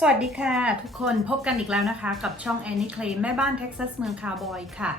สวัสดีค่ะ ทุกคนพบกันอีกแล้วนะคะ กับช่อง Annie Clay แม่บ้านเท็กซัสเมืองคาวบอยค่ะ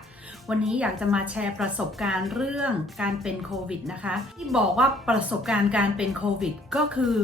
วันนี้อยากจะมาแชร์ประสบการณ์เรื่องการเป็นโควิดนะคะ ที่บอกว่าประสบการณ์การเป็นโควิดก็คือ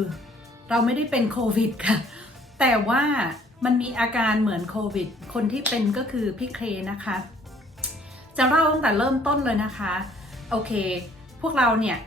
เราไม่ได้เป็นโควิดค่ะ แต่ว่ามันมีอาการเหมือนโควิด คนที่เป็นก็คือพี่เคลนะคะ จะเล่าตั้งแต่เริ่มต้นเลยนะคะ โอเค พวกเราเนี่ย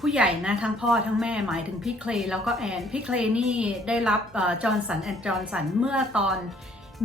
ผู้ใหญ่นะทั้งพ่อทั้งแม่หมายถึงพี่เคลย์แล้วก็แอนพี่เคลย์นี่ได้รับจอร์นสันแอนจอร์นสันเมื่อตอน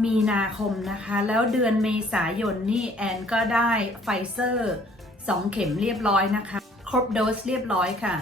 มีนาคมนะคะ แล้วเดือนเมษายนนี่แอนก็ได้ไฟเซอร์2 เข็มเรียบร้อยนะคะ ครบโดสเรียบร้อยค่ะ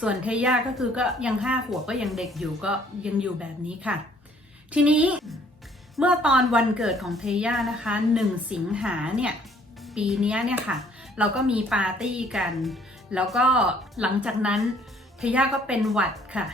ส่วนเทย่าก็คือก็ยังห้าขวบก็ยังเด็กอยู่ก็ยังอยู่แบบนี้ค่ะ ทีนี้เมื่อตอนวันเกิดของเทย่านะคะ 1 สิงหาเนี่ย ปีนี้เนี่ยค่ะ เราก็มีปาร์ตี้กัน แล้วก็หลังจากนั้นเทย่าก็เป็นหวัดค่ะ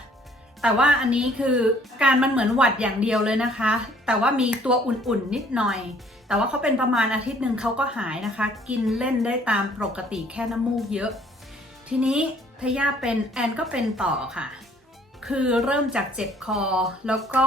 แต่ว่าอันนี้คือการมันเหมือนหวัดอย่างเดียวเลยนะคะ แต่ว่ามีตัวอุ่นๆนิดหน่อย แต่ว่าเขาเป็นประมาณอาทิตย์หนึ่งเขาก็หายนะคะ กินเล่นได้ตามปกติแค่น้ำมูกเยอะ ทีนี้เทย่าเป็นแอนก็เป็นต่อค่ะ คือเริ่มจากเจ็บคอแล้วก็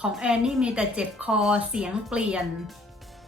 ของแอนนี่มีแต่เจ็บคอเสียงเปลี่ยน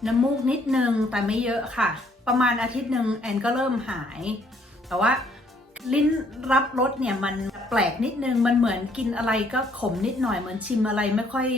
น้ำมูกนิดนึงแต่ไม่เยอะค่ะ ประมาณอาทิตย์หนึ่งแอนก็เริ่มหาย แต่ว่าลิ้นรับรสเนี่ยมันแปลกนิดนึงมันเหมือนกินอะไรก็ขมนิดหน่อยเหมือนชิมอะไรไม่ค่อย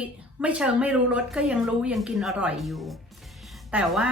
ไม่เชิงไม่รู้รสก็ยังรู้ยังกินอร่อยอยู่ แต่ว่า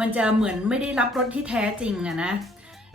มันจะเหมือนไม่ได้รับรสที่แท้จริงอะนะ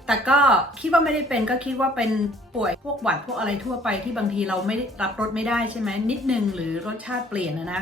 แต่ก็คิดว่าไม่ได้เป็นก็คิดว่าเป็นป่วยพวกหวัดพวกอะไรทั่วไปที่บางทีเราไม่รับรสไม่ได้ใช่ไหมนิดนึงหรือรสชาติเปลี่ยนนะนะ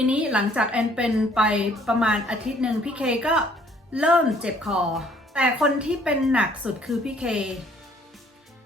ทีนี้หลังจากแอนเป็นไปประมาณอาทิตย์หนึ่งพี่เคก็เริ่มเจ็บคอ แต่คนที่เป็นหนักสุดคือพี่เค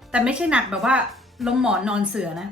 แต่ไม่ใช่หนักแบบว่าลงหมอนนอนเสือนะ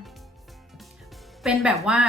เป็นแบบว่า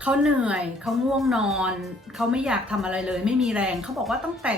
เขาเหนื่อยเขาง่วงนอน เขาไม่อยากทำอะไรเลย ไม่มีแรงเขาบอกว่าตั้งแต่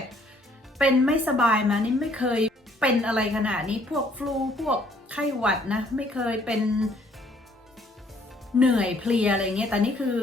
เป็นไม่สบายมานี่ไม่เคยเป็นอะไรขนาดนี้พวกฟลูพวกไข้หวัดนะ ไม่เคยเป็นเหนื่อยเพลียอะไรเงี้ยแต่นี่คือ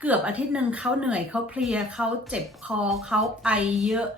เกือบอาทิตย์หนึ่งเขาเหนื่อยเขาเพลียเขาเจ็บคอเขาไอเยอะ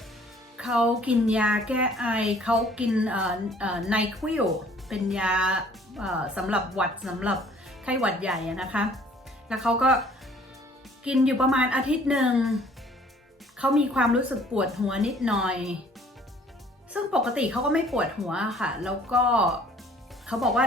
เขากินยาแก้ไอเขากินเอ่อไนควิลเป็นยาสำหรับหวัดสำหรับไข้หวัดใหญ่นะคะ แล้วเขาก็กินอยู่ประมาณอาทิตย์หนึ่งเขามีความรู้สึกปวดหัวนิดหน่อย ซึ่งปกติเขาก็ไม่ปวดหัวค่ะ แล้วก็เขาบอกว่า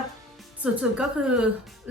สุดๆก็คือ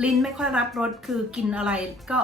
ลิ้นไม่ค่อยรับรสคือกินอะไรก็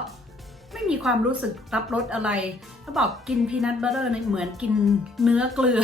ไม่มีความรู้สึกรับรสอะไรเขาบอกกินพีนัทบัตเตอร์เนี่ยเหมือนกินเนื้อเกลือ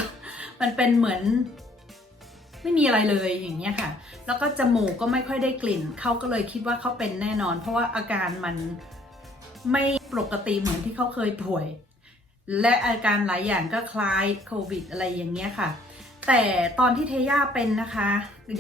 มันเป็นเหมือน ไม่มีอะไรเลยอย่างเงี้ยค่ะ แล้วก็จมูกก็ไม่ค่อยได้กลิ่น เขาก็เลยคิดว่าเขาเป็นแน่นอน เพราะว่าอาการมันไม่ปกติเหมือนที่เขาเคยป่วย และอาการหลายอย่างก็คล้ายโควิดอะไรอย่างเงี้ยค่ะ แต่ตอนที่เทย่าเป็นนะคะ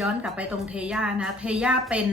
ย้อนกลับไปตรงเทย่านะ เทย่าเป็น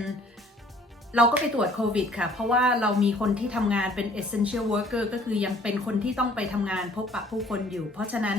เราก็ไปตรวจโควิดค่ะ เพราะว่าเรามีคนที่ทำงานเป็น essential worker ก็คือยังเป็นคนที่ต้องไปทำงานพบปะผู้คนอยู่ เพราะฉะนั้น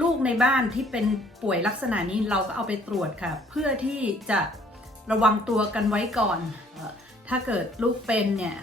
ลูกในบ้านที่เป็นป่วยลักษณะนี้เราก็เอาไปตรวจค่ะ เพื่อที่จะระวังตัวกันไว้ก่อน ถ้าเกิดลูกเป็นเนี่ย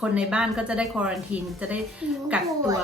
คนในบ้านก็จะได้ควอรันทีนจะได้กักตัว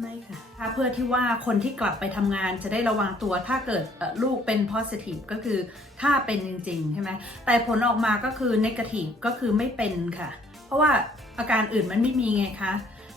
ไม่ค่ะถ้าเพื่อที่ว่าคนที่กลับไปทำงานจะได้ระวังตัวถ้าเกิดลูกเป็น positive ก็คือถ้าเป็นจริงๆใช่ไหมแต่ผลออกมาก็คือ negative ก็คือไม่เป็นค่ะ เพราะว่าอาการอื่นมันไม่มีไงคะ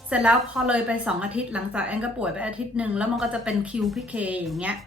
เสร็จแล้วพอเลยไป 2 อาทิตย์หลังจากแอนก็ป่วยไปอาทิตย์หนึ่งแล้วมันก็จะเป็นคิวพี่เคอย่างเงี้ย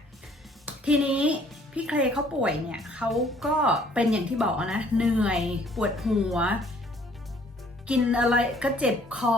ทีนี้พี่เคเขาป่วยเนี่ยเขาก็เป็นอย่างที่บอกนะเหนื่อยปวดหัว กินอะไรก็เจ็บคอ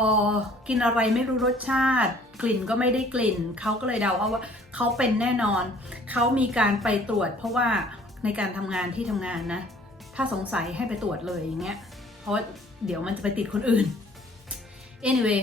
กินอะไรไม่รู้รสชาติ กลิ่นก็ไม่ได้กลิ่น เขาก็เลยเดาเอาว่าเขาเป็นแน่นอน เขามีการไปตรวจ เพราะว่าในการทำงานที่ทำงานนะ ถ้าสงสัยให้ไปตรวจเลยอย่างเงี้ย เพราะเดี๋ยวมันจะไปติดคนอื่น anyway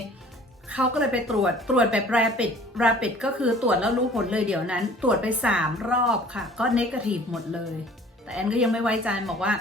เขาก็เลยไปตรวจตรวจแบบ rapid rapid ก็คือตรวจแล้วรู้ผลเลยเดี๋ยวนั้น ตรวจไป 3 รอบค่ะ ก็ negative หมดเลย แต่แอนก็ยังไม่ไว้ใจบอกว่า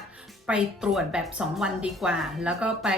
ไปตรวจแบบ 2 วันดีกว่า แล้วก็ไป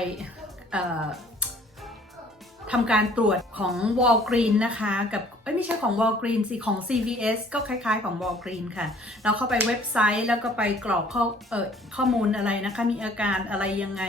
ทำการตรวจของ Walgreen นะคะ กับเอ้ไม่ใช่ของ Walgreen สิ ของ CVS ก็คล้ายๆของ Walgreen ค่ะ เราเข้าไปเว็บไซต์แล้วก็ไปกรอกข้อออข้อมูลอะไรนะคะ มีอาการอะไรยังไง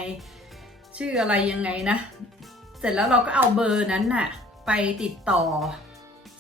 ชื่ออะไรยังไงนะ เสร็จแล้วเราก็เอาเบอร์นั้นน่ะ ไปติดต่อ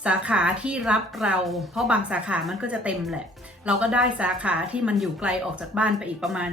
สาขาที่รับเรา เพราะบางสาขามันก็จะเต็มแหละ เราก็ได้สาขาที่มันอยู่ไกลออกจากบ้านไปอีกประมาณ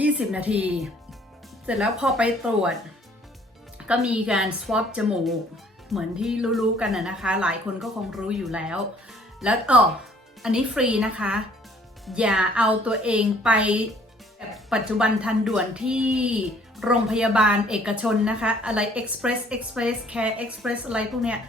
20 นาที เสร็จแล้วพอไปตรวจ ก็มีการ swap จมูก เหมือนที่รู้ๆกันนะนะคะ หลายคนก็คงรู้อยู่แล้ว แล้วเอออันนี้ฟรีนะคะ อย่าเอาตัวเองไปแบบปัจจุบันทันด่วนที่โรงพยาบาลเอกชนนะคะ อะไร Express Express Care Express อะไรพวกเนี้ย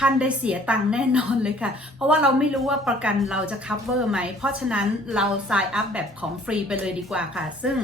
ท่านได้เสียตังค์แน่นอนเลยค่ะ เพราะว่าเราไม่รู้ว่าประกันเราจะ cover ไหม เพราะฉะนั้นเรา sign up แบบของฟรีไปเลยดีกว่าค่ะ ซึ่ง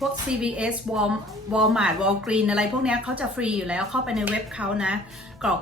พวก CVS Walmart Walgreen อะไรพวกนี้เขาจะฟรีอยู่แล้วเข้าไปในเว็บเขานะ กรอก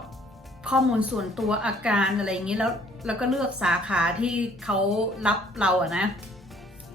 ข้อมูลส่วนตัวอาการอะไรอย่างนี้แล้วแล้วก็เลือกสาขาที่เขารับเราอะนะ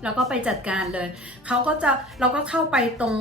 แล้วก็ไปจัดการเลย เขาก็จะเราก็เข้าไปตรง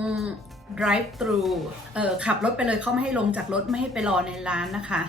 drive thru เออขับรถไปเลยเขาไม่ให้ลงจากรถไม่ให้ไปรอในร้านนะคะ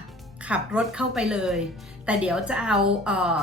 ขับรถเข้าไปเลย แต่เดี๋ยวจะเอาเออ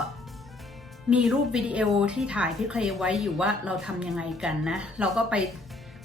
มีรูปวิดีโอที่ถ่ายพี่เคลไว้อยู่ว่าเราทำยังไงกันนะ เราก็ไป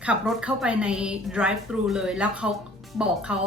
ขับรถเข้าไปใน drive thru เลยแล้วเขาบอกเขา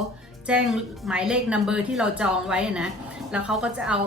แจ้งหมายเลข number ที่เราจองไว้นะ แล้วเขาก็จะเอา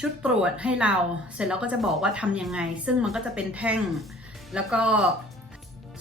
ชุดตรวจให้เรา เสร็จแล้วก็จะบอกว่าทำยังไง ซึ่งมันก็จะเป็นแท่ง แล้วก็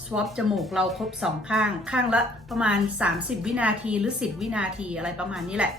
swap จมูกเราครบสองข้าง ข้างละประมาณ 30 วินาทีหรือ 10 วินาทีอะไรประมาณนี้แหละ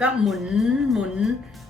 ก็หมุนหมุน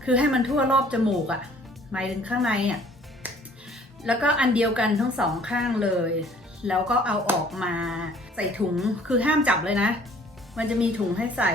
คือให้มันทั่วรอบจมูกอะ่ะหมายถึงข้างในอะ่ะแล้วก็อันเดียวกันทั้งสองข้างเลย แล้วก็เอาออกมาใส่ถุงคือห้ามจับเลยนะ มันจะมีถุงให้ใส่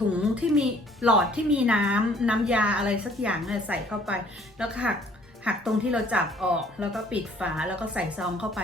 ถุงที่มีหลอดที่มีน้ำน้ำยาอะไรสักอย่างเนี่ยใส่เข้าไป แล้วหักหักตรงที่เราจับออก แล้วก็ปิดฝาแล้วก็ใส่ซองเข้าไป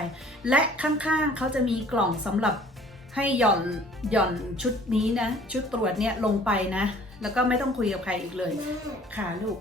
และข้างๆเขาจะมีกล่องสำหรับให้หย่อนหย่อนชุดนี้นะ ชุดตรวจเนี่ยลงไปนะ แล้วก็ไม่ต้องคุยกับใครอีกเลย ค่ะลูก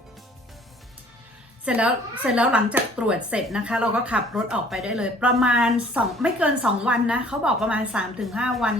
เสร็จแล้วเสร็จแล้วหลังจากตรวจเสร็จนะคะ เราก็ขับรถออกไปได้เลย ประมาณ2ไม่เกิน 2 วันนะเขาบอกประมาณ 3-5 วัน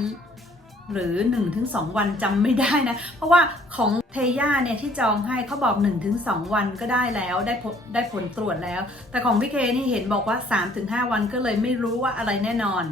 หรือ 1-2 วันจำไม่ได้นะ เพราะว่าของเทย่าเนี่ยที่จองให้เขาบอก 1-2 วันก็ได้แล้วได้ผลได้ผลตรวจแล้ว แต่ของพี่เคนี่เห็นบอกว่า 3-5 วันก็เลยไม่รู้ว่าอะไรแน่นอน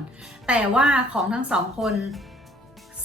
แต่ว่าของทั้งสองคน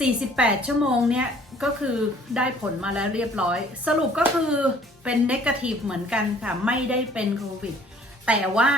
48 ชั่วโมงเนี่ยก็คือได้ผลมาแล้วเรียบร้อย สรุปก็คือเป็นเนกาทีฟเหมือนกันค่ะ ไม่ได้เป็นโควิด แต่ว่า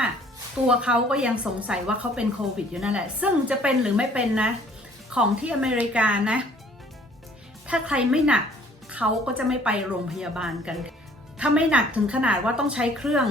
ตัวเขาก็ยังสงสัยว่าเขาเป็นโควิดอยู่นั่นแหละ ซึ่งจะเป็นหรือไม่เป็นนะ ของที่อเมริกานะ ถ้าใครไม่หนักเขาก็จะไม่ไปโรงพยาบาลกัน ถ้าไม่หนักถึงขนาดว่าต้องใช้เครื่อง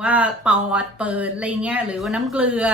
ว่าปอดเปิดอะไรเงี้ยหรือว่าน้ำเกลือ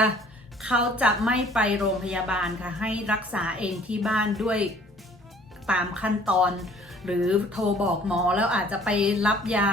เขาจะไม่ไปโรงพยาบาลค่ะ ให้รักษาเองที่บ้านด้วยตามขั้นตอน หรือโทรบอกหมอแล้วอาจจะไปรับยา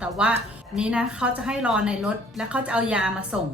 แต่ว่านี้นะเขาจะให้รอในรถ แล้วเขาจะเอายามาส่ง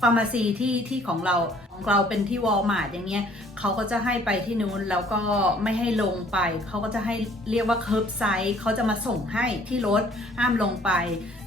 ฟาร์มาซีที่ที่ของเรา ของเราเป็นที่วอลมาร์ทอย่างเงี้ยเขาก็จะให้ไปที่นู้นแล้วก็ไม่ให้ลงไป เขาก็จะให้เรียกว่าเคิร์บไซด์เขาจะมาส่งให้ที่รถห้ามลงไป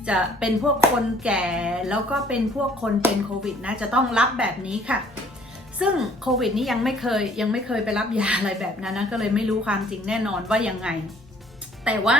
จะเป็นพวกคนแก่แล้วก็เป็นพวกคนเป็นโควิดนะจะต้องรับแบบนี้ค่ะซึ่งโควิดนี้ยังไม่เคยยังไม่เคยไปรับยาอะไรแบบนั้นนะก็เลยไม่รู้ความจริงแน่นอนว่ายังไง แต่ว่า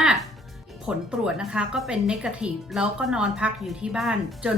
ผลตรวจนะคะก็เป็นเนกาทีฟแล้วก็นอนพักอยู่ที่บ้านจน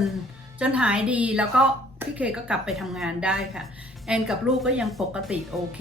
จนหายดีแล้วก็ พี่เคก็กลับไปทำงานได้ค่ะ แอนกับลูกก็ยังปกติโอเค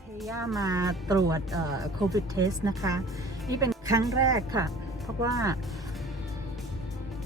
เทย่ามาตรวจโควิดเทสนะคะ นี่เป็นครั้งแรกค่ะ เพราะว่า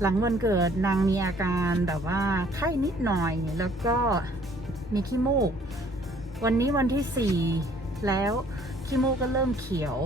หลังวันเกิดนางมีอาการแบบว่าไข้นิดหน่อยแล้วก็มีขี้มูก วันนี้วันที่สี่แล้วขี้มูกก็เริ่มเขียว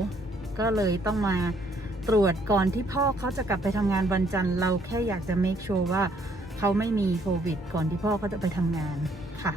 ก็เลยต้องมา ตรวจก่อนที่พ่อเขาจะกลับไปทำงานวันจันทร์เราแค่อยากจะ make sure ว่าเขาไม่มีโควิด ก่อนที่พ่อเขาจะไปทำงานค่ะ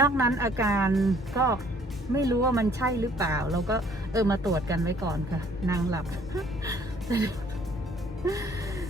นอกนั้นอาการก็ไม่รู้ว่ามันใช่หรือเปล่า เราก็เออมาตรวจกันไว้ก่อนค่ะ นางหลับ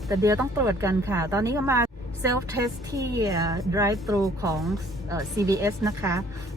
แต่เดี๋ยวต้องตรวจกันค่ะ ตอนนี้ก็มาเซลฟ์เทสที่ drive thru ของ CVS นะคะ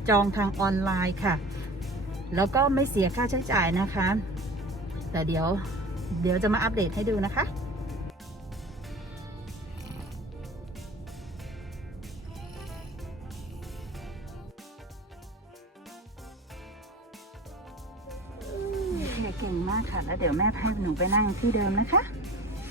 จองทางออนไลน์ค่ะ แล้วก็ไม่เสียค่าใช้จ่ายนะคะ แต่เดี๋ยว เดี๋ยวจะมาอัปเดตให้ดูนะคะเก่งมากค่ะ แล้วเดี๋ยวแม่พาหนูไปนั่งที่เดิมนะคะ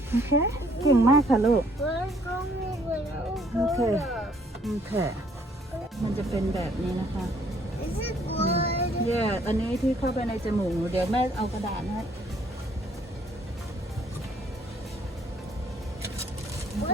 โอเค เก่งมากค่ะลูก โอเค โอเค มันจะเป็นแบบนี้นะคะ Is it blood? เย่อันนี้ที่เข้าไปในจมูก เดี๋ยวแม่เอากระดาษ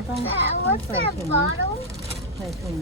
ต้องใส่ถุงใส่ถุง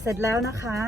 เสร็จแล้วนะคะ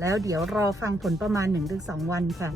แล้วเดี๋ยวรอฟังผลประมาณ 1-2 วันค่ะ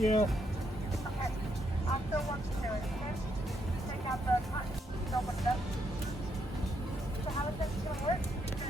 เยอะ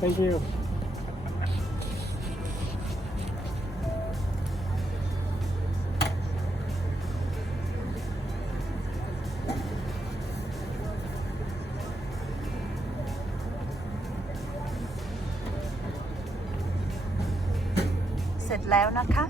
Thank you. เสร็จแล้วนะคะ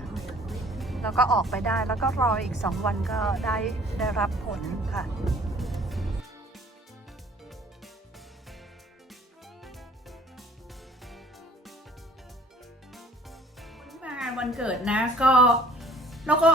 แล้วก็ออกไปได้แล้วก็รออีก 2 วันก็ได้ได้รับผลค่ะ วันเกิดนะ ก็แล้วก็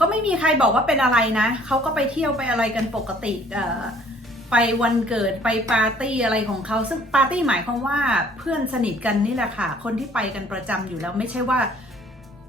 ก็ไม่มีใครบอกว่าเป็นอะไรนะเขาก็ไปเที่ยวไปอะไรกันปกติเอ่อไปวันเกิดไปปาร์ตี้อะไรของเขาซึ่งปาร์ตี้หมายความว่าเพื่อนสนิทกันนี่แหละค่ะ คนที่ไปกันประจำอยู่แล้วไม่ใช่ว่า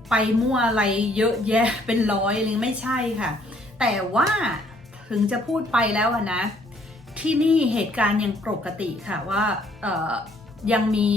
ไปมั่วอะไรเยอะแยะเป็นร้อยอะไรไม่ใช่ค่ะ แต่ว่าถึงจะพูดไปแล้วนะ ที่นี่เหตุการณ์ยังปกติค่ะว่าเอ่อยังมี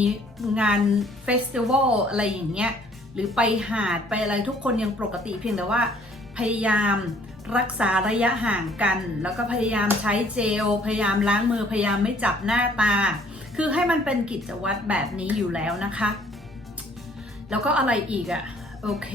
งานเฟสติวัลอะไรอย่างเงี้ย รือไปหาดไปอะไรทุกคนยังปกติเพียงแต่ว่าพยายามรักษาระยะห่างกัน แล้วก็พยายามใช้เจล พยายามล้างมือพยายามไม่จับหน้าตา คือให้มันเป็นกิจวัตรแบบนี้อยู่แล้วนะคะ แล้วก็อะไรอีกอะโอเค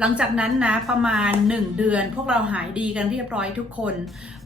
หลังจากนั้นนะประมาณ 1 เดือนพวกเราหายดีกันเรียบร้อยทุกคน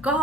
ก็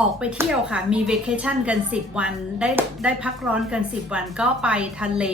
ออกไปเที่ยวค่ะ มีเวกเคชั่นกัน 10 วัน ได้ได้พักร้อนกัน 10 วันก็ไปทะเล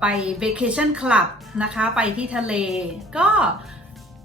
ไปเวเคชั่นคลับนะคะ ไปที่ทะเล ก็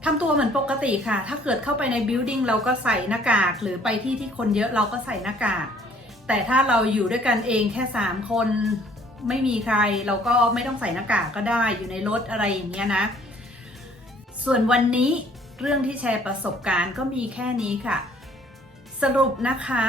ทำตัวเหมือนปกติค่ะ ถ้าเกิดเข้าไปในบิ l ดิ้งเราก็ใส่หน้ากาก หรือไปที่ที่คนเยอะเราก็ใส่หน้ากาก แต่ถ้าเราอยู่ด้วยกันเองแค่ 3 คนไม่มีใครเราก็ไม่ต้องใส่หน้ากากก็ได้อยู่ในรถอะไรอย่างเงี้ยนะ ส่วนวันนี้เรื่องที่แชร์ประสบการณ์ก็มีแค่นี้ค่ะ สรุปนะคะ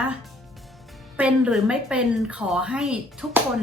เป็นหรือไม่เป็นขอให้ทุกคน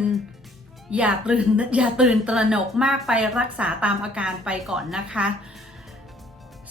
อย่าตื่นอย่าตื่นตระหนกมากไปรักษาตามอาการไปก่อนนะคะ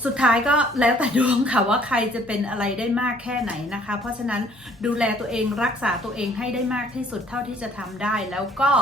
สุดท้ายก็แล้วแต่ดวงค่ะว่าใครจะเป็นอะไรได้มากแค่ไหนนะคะ เพราะฉะนั้นดูแลตัวเองรักษาตัวเองให้ได้มากที่สุดเท่าที่จะทำได้ แล้วก็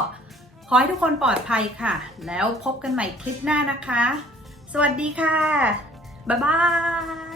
ขอให้ทุกคนปลอดภัยค่ะ แล้วพบกันใหม่คลิปหน้านะคะ สวัสดีค่ะ บ๊ายบาย